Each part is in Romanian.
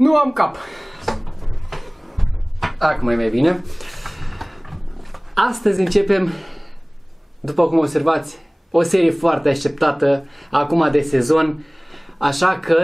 Nu am cap. Acum e mai bine. Astăzi începem, după cum observați, o serie foarte așteptată acum de sezon. Așa că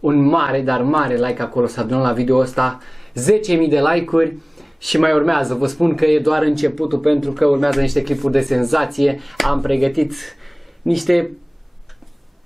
un mare, dar mare like acolo să adunăm la video ăsta. 10.000 de like-uri și mai urmează. Vă spun că e doar începutul pentru că urmează niște clipuri de senzație. Am pregătit niște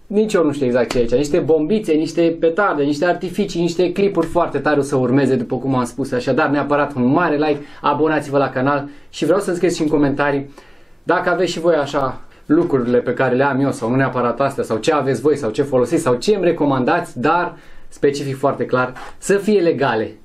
nici eu nu știu exact ce e aici, niște bombițe, niște petarde, niște artificii, niște clipuri foarte tare o să urmeze, după cum am spus, așadar neapărat un mare like, abonați-vă la canal și vreau să-mi scrieți și în comentarii dacă aveți și voi așa lucrurile pe care le am eu sau nu neapărat astea sau ce aveți voi sau ce folosiți sau ce îmi recomandați, dar specific foarte clar, să fie legale.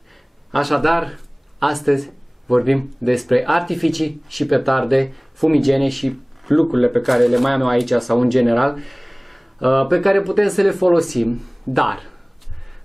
Așadar, astăzi vorbim despre artificii și petarde, fumigene și lucrurile pe care le mai am eu aici sau în general. Uh, pe care putem să le folosim. Dar,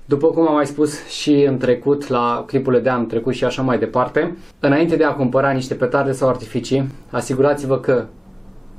după cum am mai spus și în trecut, la clipurile de anul trecut și așa mai departe, înainte de a cumpăra niște petarde sau artificii, asigurați-vă că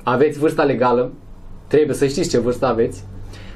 aveți vârsta legală, trebuie să știți ce vârstă aveți,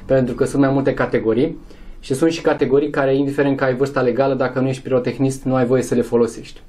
pentru că sunt mai multe categorii și sunt și categorii care, indiferent că ai vârsta legală, dacă nu ești pirotehnist, nu ai voie să le folosești.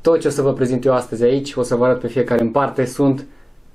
Tot ce o să vă prezint eu astăzi aici, o să vă arăt pe fiecare în parte, sunt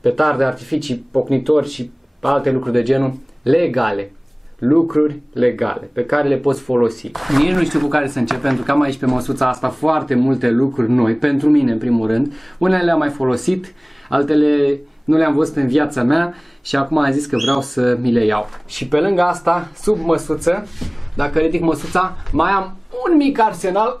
petarde, artificii, pocnitori și alte lucruri de genul legale. Lucruri legale pe care le poți folosi. Nici nu știu cu care să încep pentru că am aici pe măsuța asta foarte multe lucruri noi pentru mine în primul rând. Unele le-am mai folosit, altele nu le-am văzut în viața mea și acum am zis că vreau să mi le iau. Și pe lângă asta, sub măsuță, dacă ridic măsuța, mai am un mic arsenal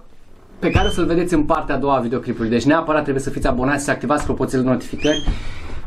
pe care o să-l vedeți în partea a doua a videoclipului. Deci neapărat trebuie să fiți abonați și să activați clopoțelul de notificări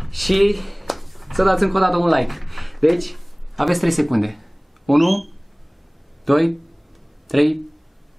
și să dați încă o dată un like. Deci, aveți 3 secunde. 1, 2, 3,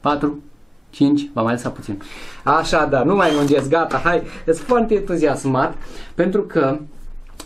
4, 5, v-am mai lăsat puțin. Așa, da, nu mai lungesc, gata, hai, sunt foarte entuziasmat pentru că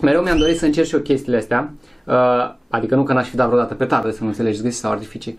mereu mi-am dorit să încerc și eu chestiile astea, uh, adică nu că n-aș fi dat vreodată pe tardă, să nu înțelegeți, sau artificii.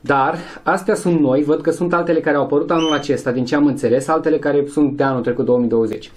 Dar astea sunt noi, văd că sunt altele care au apărut anul acesta, din ce am înțeles, altele care sunt de anul trecut 2020.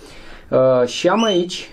Uh, și am aici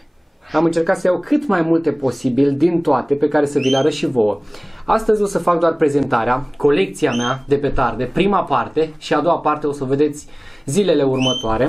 am încercat să iau cât mai multe posibil din toate pe care să vi le arăt și vouă. Astăzi o să fac doar prezentarea, colecția mea de petarde, prima parte și a doua parte o să vedeți zilele următoare.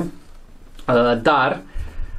Uh, dar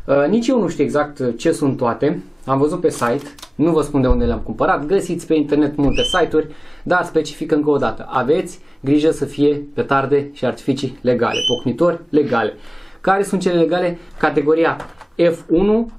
uh, nici eu nu știu exact ce sunt toate. Am văzut pe site, nu vă spun de unde le-am cumpărat, găsiți pe internet multe site-uri, dar specific încă o dată. Aveți grijă să fie petarde și artificii legale, pocnitori legale. Care sunt cele legale? Categoria F1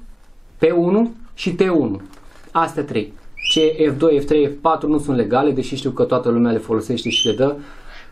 P1 și T1. Astea trei. Ce F2, F3, F4 nu sunt legale, deși știu că toată lumea le folosește și le dă,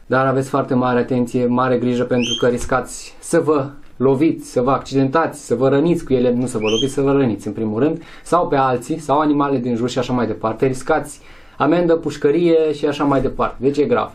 dar aveți foarte mare atenție, mare grijă pentru că riscați să vă loviți, să vă accidentați, să vă răniți cu ele, nu să vă loviți, să vă răniți în primul rând, sau pe alții, sau animale din jur și așa mai departe. Riscați amendă, pușcărie și așa mai departe. Deci e grav.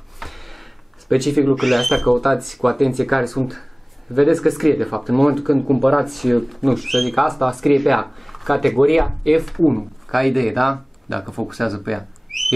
Specific lucrurile astea, căutați cu atenție care sunt vedeți că scrie de fapt. În momentul când cumpărați, nu știu să zic asta, scrie pe ea categoria F1, ca idee, da? Dacă focusează pe ea.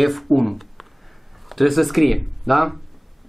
F1. Trebuie să scrie, da?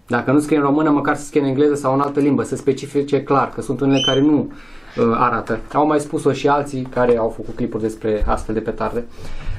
Dacă nu scrie în română, măcar să scrie în engleză sau în altă limbă, să specifice clar, că sunt unele care nu uh, arată. Au mai spus-o și alții care au făcut clipuri despre astfel de petarde.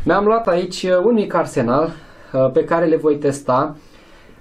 Mi-am luat aici uh, un mic arsenal uh, pe care le voi testa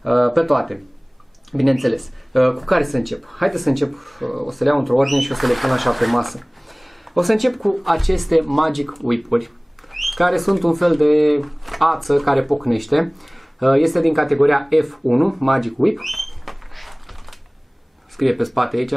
uh, pe toate. Bineînțeles. Uh, cu care să încep? Haideți să încep, uh, o să le iau într-o ordine și o să le pun așa pe masă. O să încep cu aceste Magic Whip-uri, care sunt un fel de ață care pocnește. Uh, este din categoria F1, Magic Whip. Scrie pe spate aici,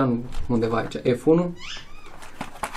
undeva aici, F1.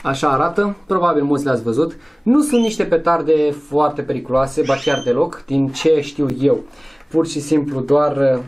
Așa arată, probabil mulți le-ați văzut. Nu sunt niște petarde foarte periculoase, ba chiar deloc, din ce știu eu. Pur și simplu doar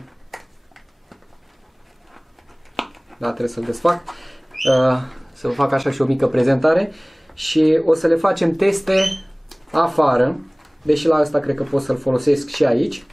da, trebuie să-l desfac, uh, să fac așa și o mică prezentare și o să le facem teste afară, deși la asta cred că pot să-l folosesc și aici.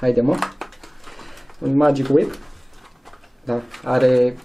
Haide mă, un Magic Whip, da, are,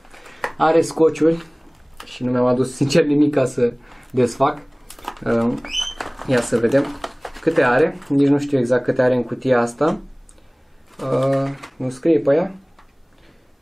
are scociuri și nu mi-am adus sincer nimic ca să desfac. Uh, ia să vedem câte are, nici nu știu exact câte are în cutia asta. Uh, nu scrie pe ea.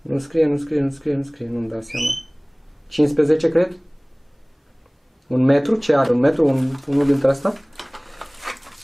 Nu scrie, nu scrie, nu scrie, nu scrie, nu-mi dau seama. 15, cred? Un metru? Ce are? Un metru? Un, unul dintre asta?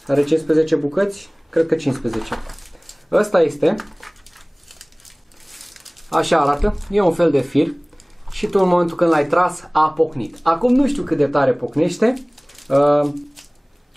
Are 15 bucăți? Cred că 15. Ăsta este. Așa arată, e un fel de fir și tu în momentul când l-ai tras a pocnit. Acum nu știu cât de tare pocnește, uh,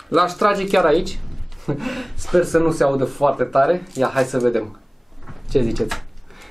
l-aș trage chiar aici, sper să nu se audă foarte tare, ia hai să vedem, ce ziceți?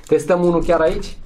Testăm unul chiar aici,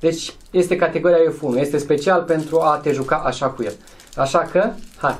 deci este categoria F1, este special pentru a te juca așa cu el. Așa că, hai.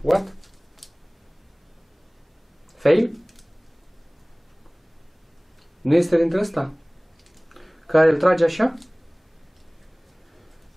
What? Fail? Nu este dintre ăsta? Care îl trage așa?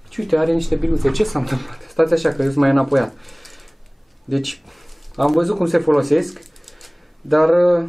Și uite, are niște biluțe. Ce s-a întâmplat? Stați așa că eu sunt mai înapoiat. Deci, am văzut cum se folosesc, dar uh,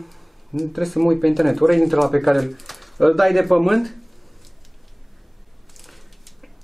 trebuie să mă uit pe internet. Ori dintre la pe care îl, îl dai de pământ.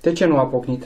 De ce nu a pocnit?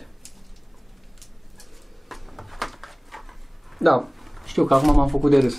Da, știu că acum m-am făcut de râs.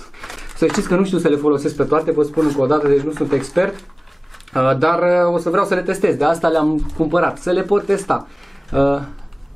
Să știți că nu știu să le folosesc pe toate, vă spun încă o dată, deci nu sunt expert, uh, dar uh, o să vreau să le testez. De asta le-am cumpărat, să le pot testa. Uh,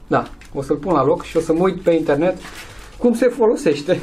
da, o să-l pun la loc și o să mă uit pe internet cum se folosește.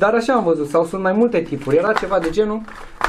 Dar așa am văzut, sau sunt mai multe tipuri. Era ceva de genul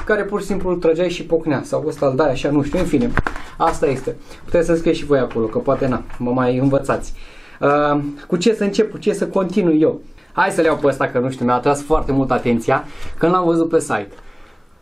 care pur și simplu îl trăgeai și pocnea, sau ăsta îl dai așa, nu știu, în fine. Asta este. Puteți să scrieți și voi acolo, că poate na, mă mai învățați. Uh, cu ce să încep, cu ce să continui eu? Hai să le iau pe ăsta, că nu știu, mi-a atras foarte mult atenția când l-am văzut pe site.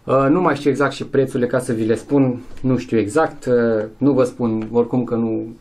Uh, nu mai știu exact și prețurile ca să vi le spun, nu știu exact, uh, nu vă spun oricum că nu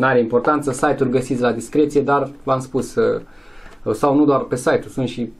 are importanță, site-uri găsiți la discreție, dar v-am spus, uh, sau nu doar pe site-uri, sunt și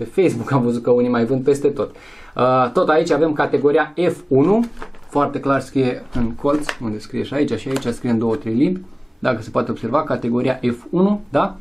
pe Facebook, am văzut că unii mai vând peste tot. Uh, tot aici avem categoria F1, foarte clar scrie în colț, unde scrie și aici și aici scrie în două, trei limbi, dacă se poate observa, categoria F1, da?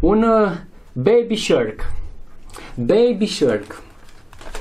Un uh, Baby Shark. Baby Shark.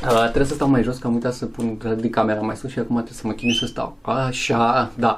Uh, trebuie să stau mai jos, că am uitat să pun de camera mai sus și acum trebuie să mă chinui să stau. Așa, da.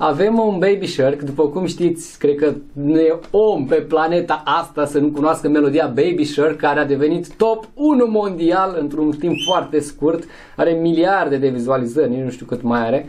Avem un Baby Shark, după cum știți, cred că nu e om pe planeta asta să nu cunoască melodia Baby Shark, care a devenit top 1 mondial într-un timp foarte scurt, are miliarde de vizualizări, nici nu știu cât mai are.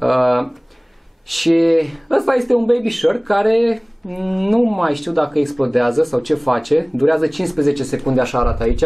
Uh, și ăsta este un Baby Shark care nu mai știu dacă explodează sau ce face, durează 15 secunde, așa arată aici.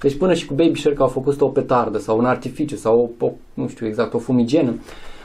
Deci până și cu Baby Shark au făcut o petardă sau un artificiu sau o, o nu știu exact, o fumigenă.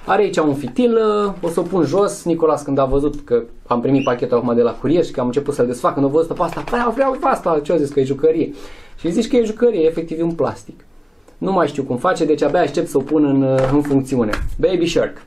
Are aici un fitil, uh, o să o pun jos. Nicolas când a văzut că am primit pachetul acum de la curier și că am început să-l desfac, când a văzut pe asta, vreau, vreau pe asta, ce a zis că e jucărie. Și zici că e jucărie, efectiv e un plastic. Nu mai știu cum face, deci abia aștept să o pun în, uh, în funcțiune. Baby Shark.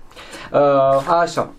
Uh, așa.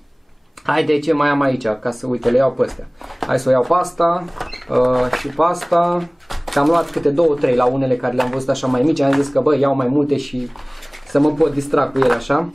Hai de ce mai am aici, ca să uite, le iau pe astea. Hai să o iau pe asta uh, și pe asta. Am luat câte două, trei la unele care le-am văzut așa mai mici. Am zis că bă, iau mai multe și să mă pot distra cu ele așa.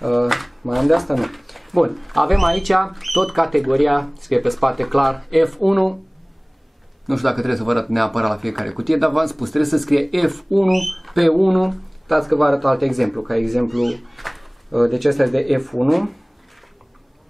Uh, mai am de asta? Nu. Bun, avem aici tot categoria, scrie pe spate clar, F1. Nu știu dacă trebuie să vă arăt neapărat la fiecare cutie, dar v-am spus, trebuie să scrie F1 pe 1. Uitați că vă arăt alt exemplu, ca exemplu, uh, deci asta este de F1.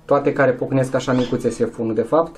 Toate care pocnesc așa micuțe F1 de fapt.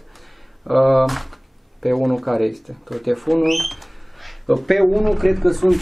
Uh, pe 1 care este? Tot F1. Uh, pe 1 cred că sunt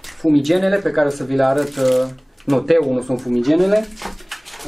fumigenele pe care o să vi le arăt nu, T1 sunt fumigenele,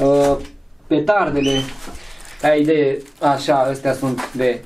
uh, petardele, ai idee, așa, astea sunt de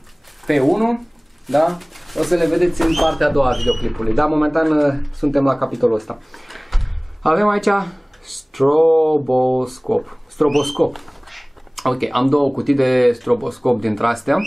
P1, da? O să le vedeți în partea a doua a videoclipului, dar momentan uh, suntem la capitolul ăsta. Avem aici stroboscop, stroboscop. Ok, am două cutii de stroboscop dintre astea.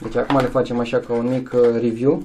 Deci acum le facem așa ca un mic uh, review.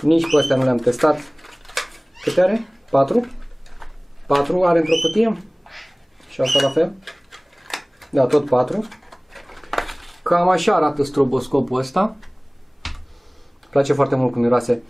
Nici pe astea nu le-am testat. Câte are? 4? 4 are într-o cutie și asta la fel. Da, tot 4. Cam așa arată stroboscopul ăsta. Îmi place foarte mult cum miroase.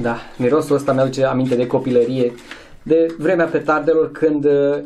Da, mirosul ăsta mi-aduce aminte de copilărie, de vremea petardelor când uh,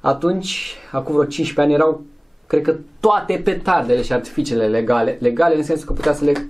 atunci, acum vreo 15 ani, erau, cred că toate petardele și artificiile legale. Legale în sensul că putea să le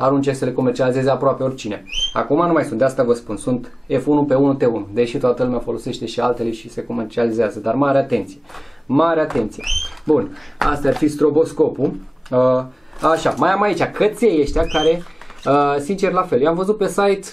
arunce să le comercializeze aproape oricine. Acum nu mai sunt, de asta vă spun, sunt F1 pe 1 T1, deși toată lumea folosește și altele și se comercializează, dar mare atenție, mare atenție. Bun, asta ar fi stroboscopul. Uh, așa, mai am aici căței ăștia care, uh, sincer la fel, i-am văzut pe site,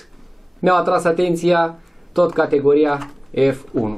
mi-au atras atenția, tot categoria F1.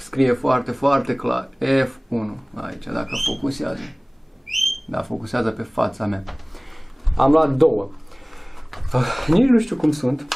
Scrie foarte, foarte clar, F1, aici, dacă focusează. Da, focusează pe fața mea. Am luat două. Uh, nici nu știu cum sunt.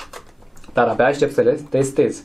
dar abia aștept să le testez.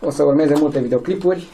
O să urmeze multe videoclipuri.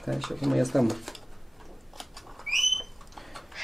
Stai și acum e asta, mă.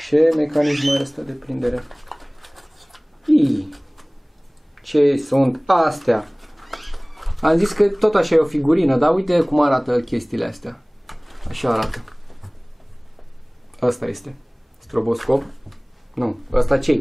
Ce mecanism are ăsta de prindere? Ii. Ce sunt astea? Am zis că tot așa e o figurină, dar uite cum arată chestiile astea. Așa arată. Asta este. Stroboscop. Nu, asta ce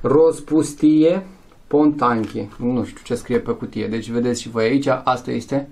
Roz pustie Pontanche. Nu știu ce scrie pe cutie. Deci vedeți și voi aici, asta este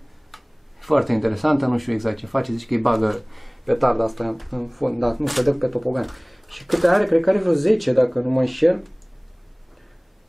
foarte interesantă, nu știu exact ce face, zici că îi bagă petarda asta în fond, dar nu se dă pe topogan. Și câte are? Cred că are vreo 10, dacă nu mă înșel.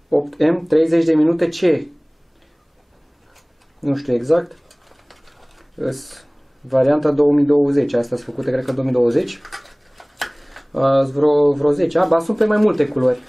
8M, 30 de minute, ce? Nu știu exact. Varianta 2020, astea sunt făcute, cred că 2020. Uh, vreo, vreo 10. A, ba, sunt pe mai multe culori.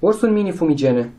Ori sunt mini fumigene.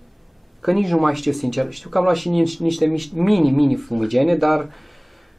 Că nici nu mai știu sincer. Știu că am luat și niște mini, mini fumigene, dar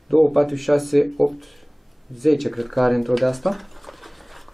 2, 4, 6, 8, 10 cred că are într-o de asta.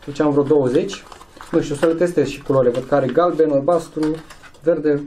Deci am vreo 20. Nu știu, să le testez și culorile. Văd că are galben, albastru, verde,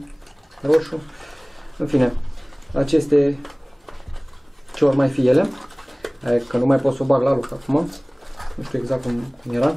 roșu. În fine, aceste ce ori mai fi ele. Că nu mai pot să o bag la lucru acum. Nu știu exact cum era.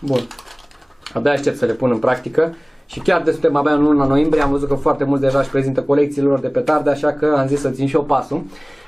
Bun. Abia aștept să le pun în practică. Și chiar de suntem abia în luna noiembrie, am văzut că foarte mulți deja își prezintă colecțiile lor de petarde, așa că am zis să țin și eu pasul.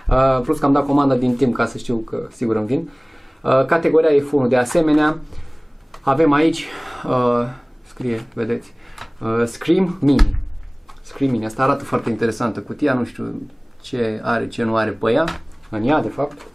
Uh, plus că am dat comanda din timp ca să știu că sigur îmi vin. Uh, categoria F1 de asemenea. Avem aici, uh, scrie, vedeți, uh, Scream Mini. Scream Mini, asta arată foarte interesantă cutia, nu știu ce are, ce nu are pe ea, în ea de fapt.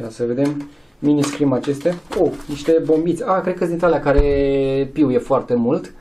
Ia să vedem mini scream aceste. Oh, niște bombiți. Ah, cred că sunt alea care piuie foarte mult.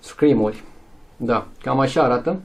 Scream-uri. Da, cam așa arată.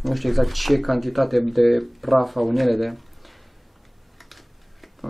Nu știu exact ce cantitate de praf au unele de...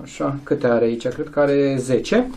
Așa, câte are aici? Cred că are 10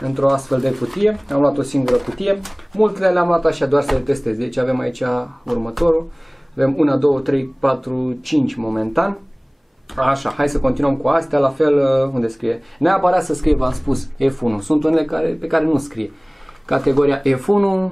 într-o astfel de cutie. Am luat o singură cutie. Multele le-am luat așa doar să le testez. Deci avem aici următorul. Avem 1, 2, 3, 4, 5 momentan. Așa, hai să continuăm cu astea, la fel, uh, unde scrie? Neapărat să scrie, v-am spus, F1. Sunt unele care, pe care nu scrie. Categoria F1,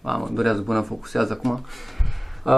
Mamă, durează până focusează acum. Uh,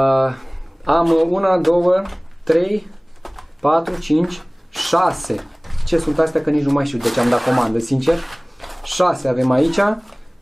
am 1, 2, 3, 4, 5, 6. Ce sunt astea că nici nu mai știu de ce am dat comandă, sincer. 6 avem aici.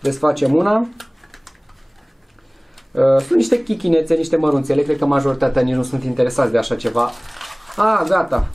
Desfacem una. Uh, sunt niște chichinețe, niște mărunțele. Cred că majoritatea nici nu sunt interesați de așa ceva. A, gata.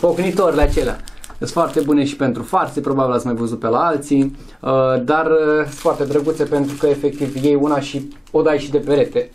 Pocnitorile acelea. Sunt foarte bune și pentru farse, probabil ați mai văzut pe la alții, uh, dar uh, sunt foarte drăguțe pentru că efectiv iei una și o dai și de perete.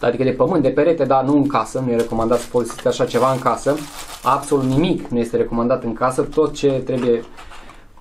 Adică de pământ, de perete, dar nu în casă, nu e recomandat să folosiți așa ceva în casă. Absolut nimic nu este recomandat în casă, tot ce trebuie,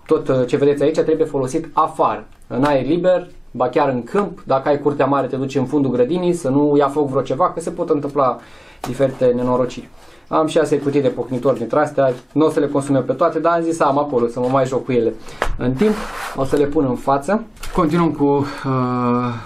tot uh, ce vedeți aici trebuie folosit afară, în aer liber, ba chiar în câmp, dacă ai curtea mare te duci în fundul grădinii, să nu ia foc vreo ceva, că se pot întâmpla diferite nenorociri. Am 6 cutii de pocnitori dintre astea, nu o să le consume pe toate, dar am zis să am acolo, să mă mai joc cu ele. În timp o să le pun în față. Continuăm cu uh,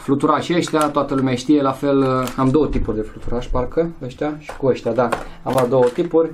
fluturașii ăștia, toată lumea știe, la fel uh, am două tipuri de fluturași, parcă, ăștia și cu ăștia, da, am luat două tipuri.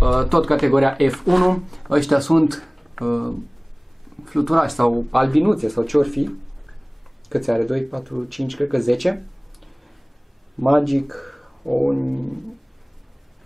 Uh, tot categoria F1, ăștia sunt uh, fluturași sau albinuțe sau ce ori fi. Câți are? 2, 4, 5, cred că 10. Magic, un,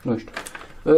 nu știu,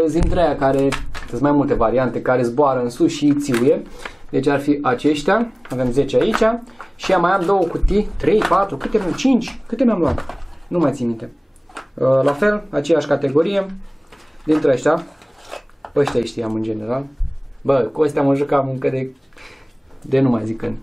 dintre aia care, sunt mai multe variante, care zboară în sus și țiuie, deci ar fi aceștia, avem 10 aici. Și mai am două cutii, 3, 4, câte mi 5, câte mi-am luat? Nu mai țin minte. Uh, la fel, aceeași categorie, dintre ăștia, pe ăștia îi știam în general. Bă, cu ăstea mă jucam încă de, de nu mai zic când,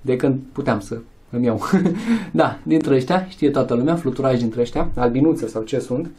de când puteam să îmi iau. da, dintre ăștia, știe toată lumea, fluturași dintre ăștia, albinuțe sau ce sunt,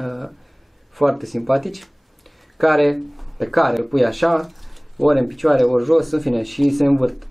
uh, foarte simpatici, care, pe care îl pui așa, ori în picioare, ori jos, în fine, și se învârt.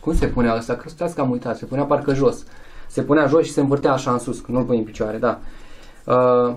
Cum se punea asta? Că că am uitat, se punea parcă jos. Se punea jos și se învârtea așa în sus, nu-l pui în picioare, da. Uh,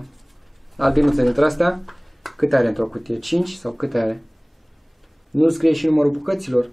albinuțe dintre astea, câte are într-o cutie? 5 sau câte are? Nu scrie și numărul bucăților?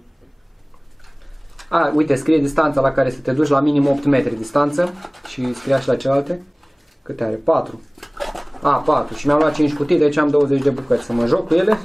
A, uite, scrie distanța la care să te duci la minim 8 metri distanță și scria și la celelalte. Câte are? 4. A, 4. Și mi-am luat 5 cutii, deci am 20 de bucăți. Să mă joc cu ele,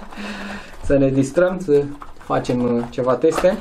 să ne distrăm, să facem uh, ceva teste.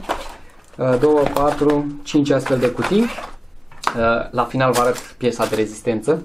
2, 4, 5 astfel de cutii. Uh, la final vă arăt piesa de rezistență.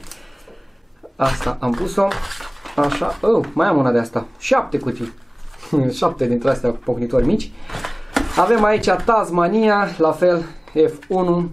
Asta am pus-o. Așa. Oh, mai am una de asta. Șapte cutii. Șapte dintre astea cu pocnitori mici. Avem aici Tasmania, la fel, F1.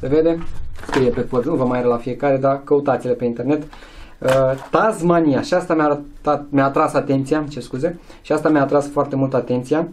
Se vede? Scrie pe port, nu vă mai la fiecare, dar căutați-le pe internet. Uh, Tasmania și asta mi-a, mi-a atras atenția, ce scuze, și asta mi-a atras foarte mult atenția.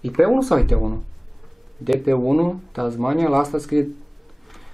E pe 1 sau e T1? De pe 1, Tasmania, la asta scrie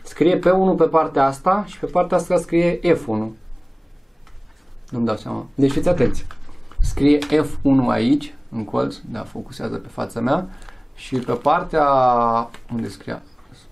Scrie pe 1 pe partea asta și pe partea asta scrie F1. Nu-mi dau seama. Deci fiți atenți. Scrie F1 aici, în colț, da, focusează pe fața mea. Și pe partea, unde scria?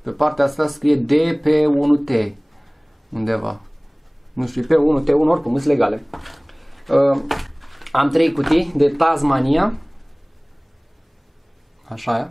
Pe partea asta scrie D pe 1T. Undeva. Nu știu, pe 1 T1, oricum, sunt legale. Uh, am trei cutii de Tasmania. Așa e.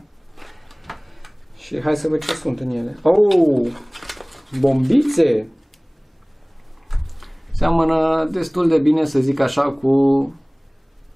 Și hai să văd ce sunt în ele. Oh, bombițe! Seamănă destul de bine, să zic așa, cu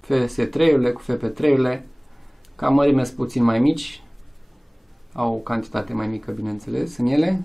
FS3-urile, cu FP3-urile. Ca mărime sunt puțin mai mici. Au o cantitate mai mică, bineînțeles, în ele.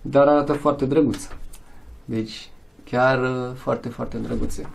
Dar arată foarte drăguț. Deci, chiar uh, foarte, foarte drăguțe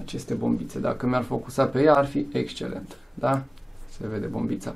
aceste bombițe. Dacă mi-ar focusa pe ea, ar fi excelent. Da? Se vede bombița.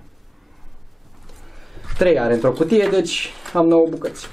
3 are într-o cutie, deci am 9 bucăți.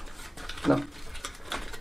Da.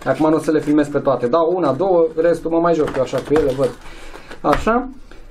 Acum nu o să le filmez pe toate. Dau una, două, restul mă mai joc eu așa cu ele, văd. Așa.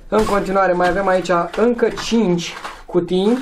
În continuare mai avem aici încă 5 cutii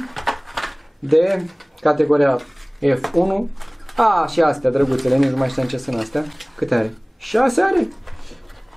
de categoria F1. A, și astea drăguțele, nici nu mai știam ce sunt astea. Câte are? 6 are?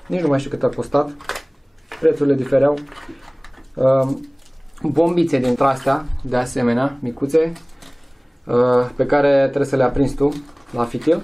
Nici nu mai știu cât a costat. Prețurile difereau. Um, bombițe dintre astea, de asemenea, micuțe, Uh, pe care trebuie să le aprinzi tu la fitil.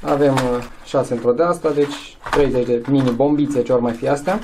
Avem 6 uh, într-o de asta, deci 30 de mini bombițe ce ori mai fi astea.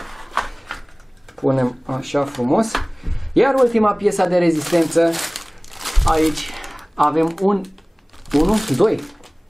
Punem așa frumos. Iar ultima piesă de rezistență, aici avem un 1, 2,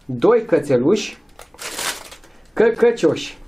2 cățeluși, căcăcioși.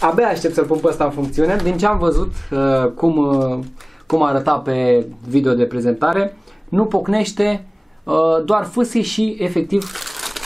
Abia aștept să-l pun pe ăsta în funcțiune. Din ce am văzut uh, cum, uh, cum arăta pe video de prezentare, nu pocnește uh, doar fâsii și efectiv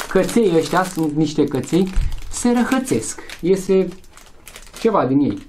căței ăștia, sunt niște căței, se răhățesc. Iese ceva din ei.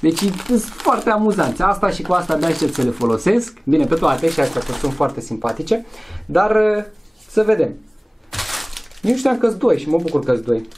Deci sunt foarte amuzanți. Asta și cu asta abia aștept să le folosesc. Bine, pe toate și astea că sunt foarte simpatice. Dar uh, să vedem. Nu știam că doi și mă bucur că doi.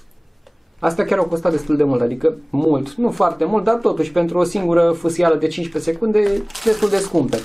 Astea chiar au costat destul de mult, adică mult, nu foarte mult, dar totuși pentru o singură fâsială de 15 secunde destul de scumpe.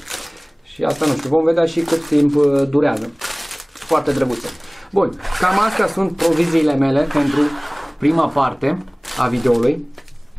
Și asta nu știu, vom vedea și cât timp uh, durează. Foarte drăguțe. Bun, cam astea sunt proviziile mele pentru prima parte a videoului.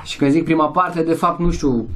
Și când zic prima parte, de fapt nu știu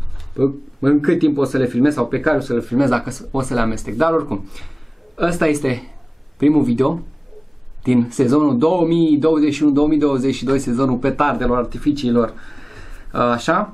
în cât timp o să le filmez sau pe care o să le filmez, dacă o să le amestec. Dar oricum, ăsta este primul video din sezonul 2021-2022, sezonul petardelor, artificiilor, așa.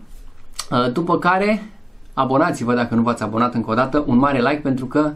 După care abonați-vă dacă nu v-ați abonat încă o dată, un mare like pentru că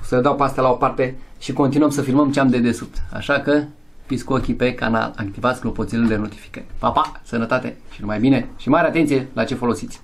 o să dau pe astea la o parte și continuăm să filmăm ce am de desubt. Așa că fiți cu ochii pe canal, activați clopoțelul de notificări. Pa, pa, sănătate și numai bine și mare atenție la ce folosiți!